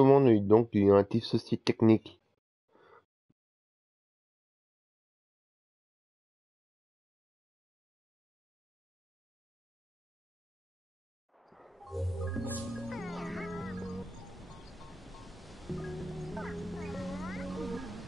monde est donc un type société technique.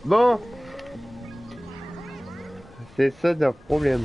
Bon. C'est ça le problème.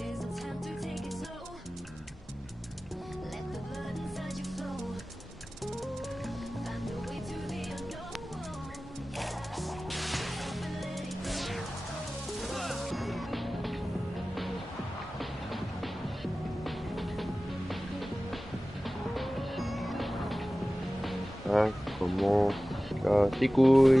嘀咕。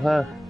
Je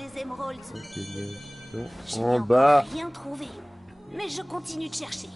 les émeraudes. Je en bas. rien trouvé. Mais je continue de chercher.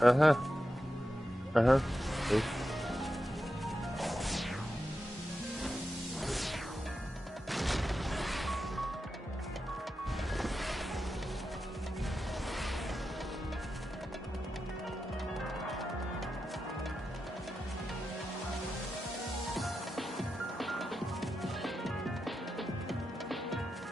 Uh-huh. Uh-huh.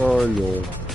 Oh no.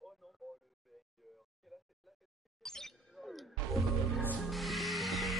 Oh non, oh le meilleur. Là, c'est là,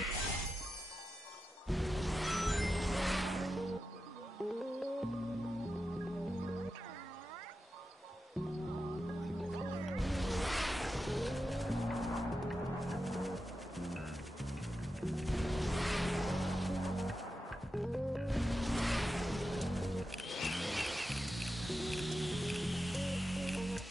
c'est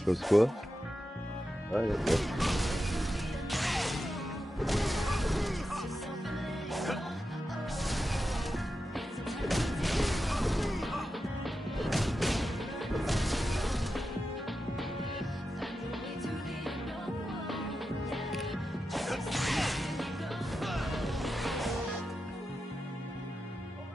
tu penses quoi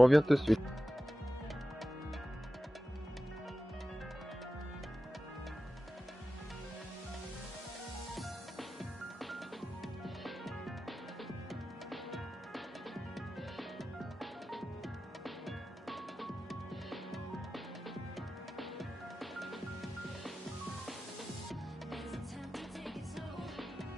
reviens tout de suite.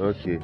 Okay.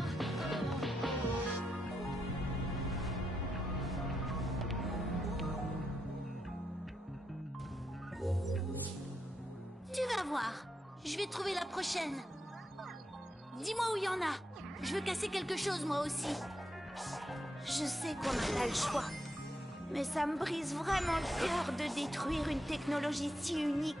une technologie si unique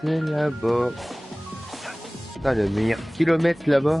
C'est là-bas. Putain, le meilleur kilomètre là-bas.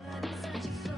I'm such a fool.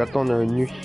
J'attends la nuit.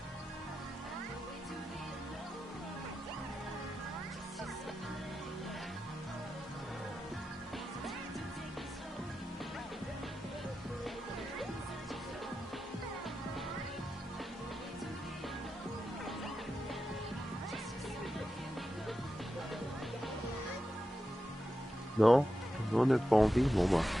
Non On n'a pas envie Bon bah.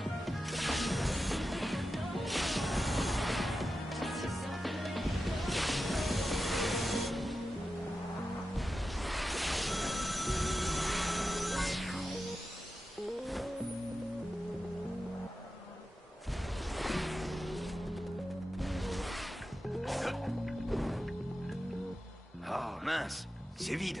C'est vide.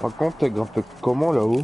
Par contre, grimpe comment là-haut?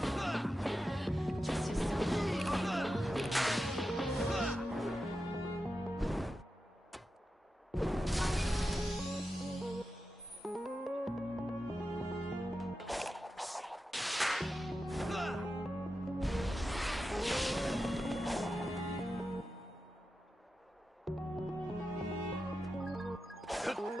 흑.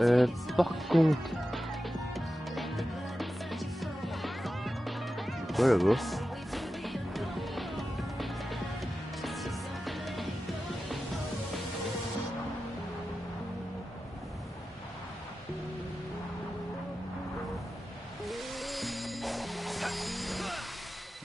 Euh, par contre. Quoi là-bas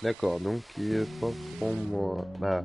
D'accord, donc il est pas pour moi. Bah.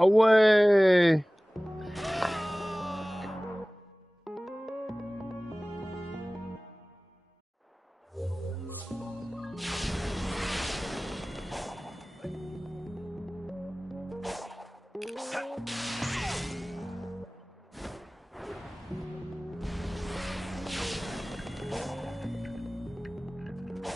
Away.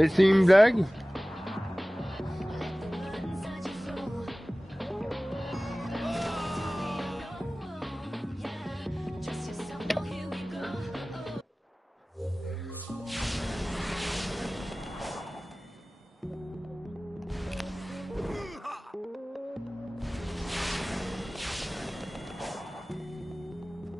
Mais c'est une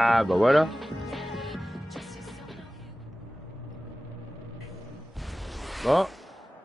Ah bah voilà. Bon.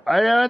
Allez à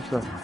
comes now.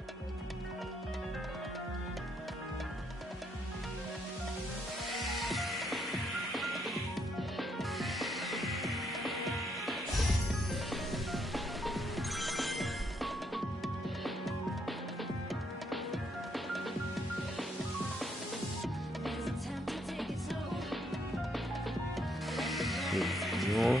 Position.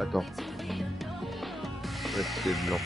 Attends. C'est blanc.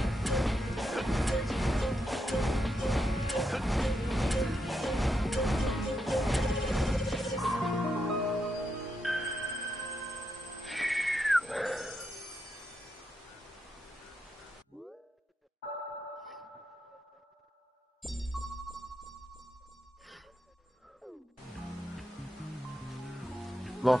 Bon,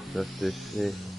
c'est.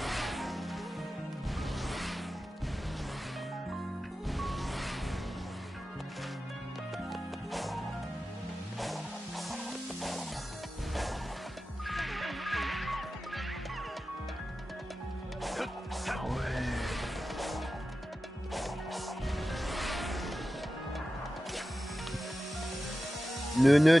nœud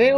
Mais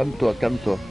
Calme-toi, calme-toi. Allez,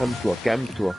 calme-toi, calme-toi.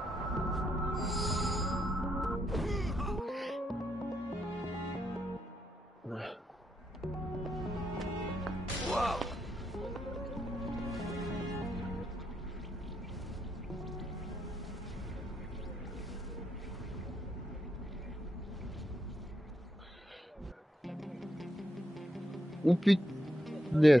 Putain.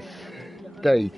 Taille.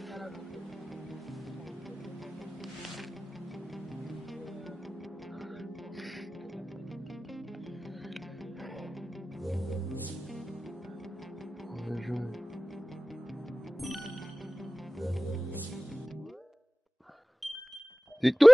C'est tout?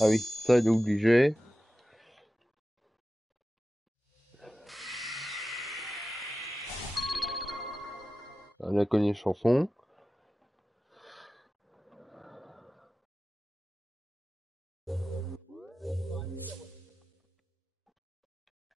Ah oui, ça il est obligé. Chanson.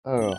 Alors.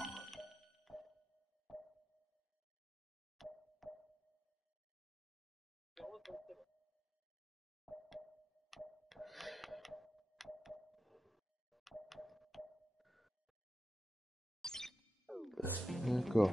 D'accord.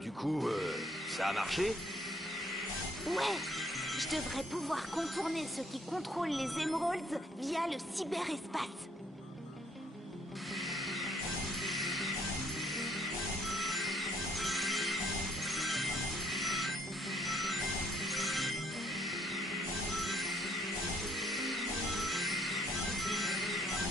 Du coup, euh, ça a marché? Ouais Je devrais pouvoir contourner ceux qui contrôlent les émeraudes via le cyberespace.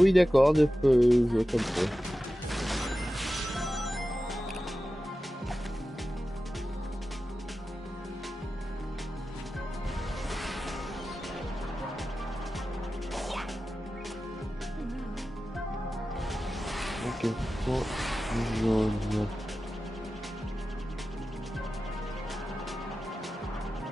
Oui, d'accord, je peux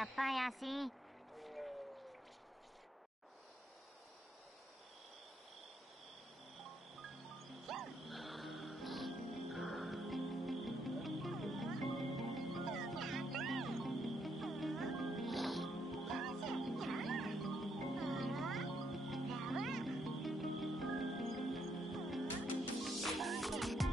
やっぱりし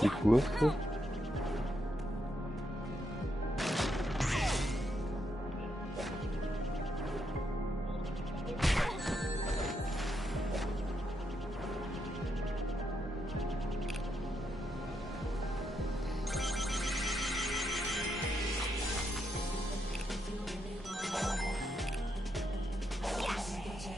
si courte.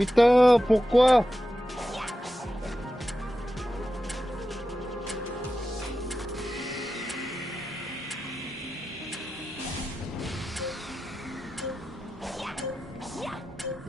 Putain, pourquoi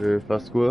Euh, fasse quoi?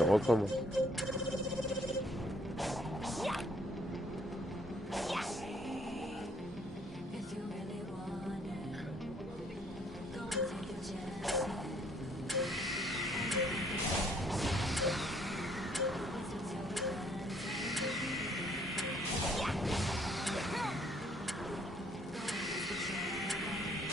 Attendez, recommence.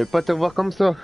Je vais pas te voir comme ça.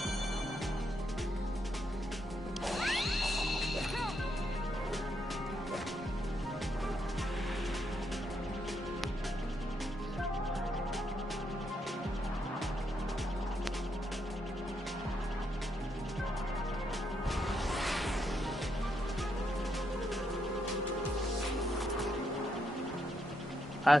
Ah,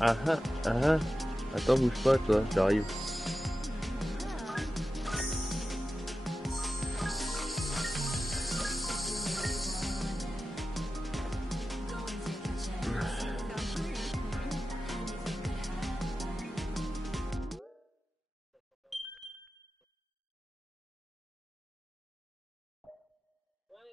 Ah ah ah ah. Attends, bouge pas, toi, j'arrive.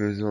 Les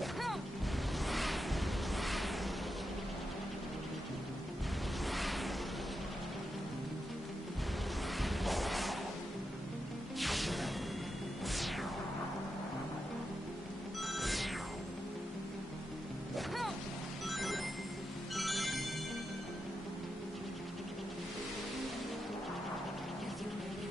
Ha!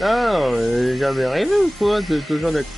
Euh, jamais rêvé ou quoi de toujours d'être... Euh...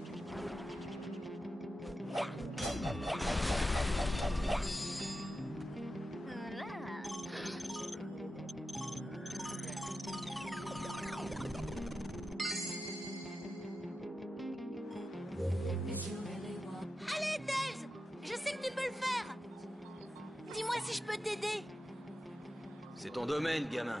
C'est ton domaine, gamin.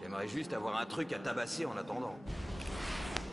J'aimerais juste avoir un truc à tabasser en attendant.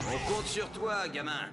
On compte sur toi, gamin.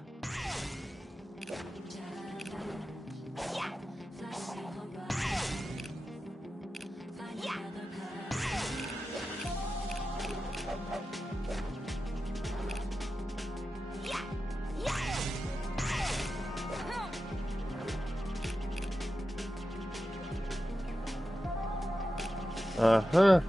Ah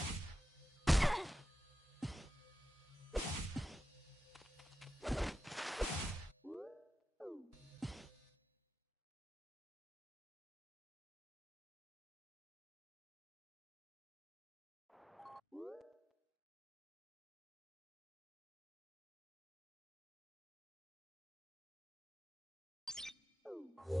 よ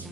し。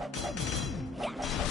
Ah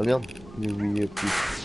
Ah merde, oui, plus.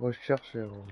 Recherche erreur.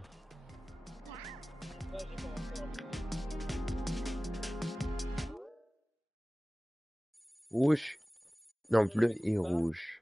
Rouge. Non, bleu et rouge.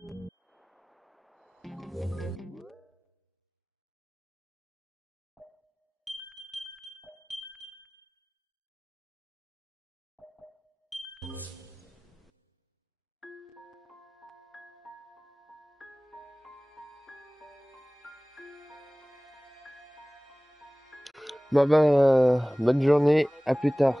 Bah bah, bonne journée, à plus tard.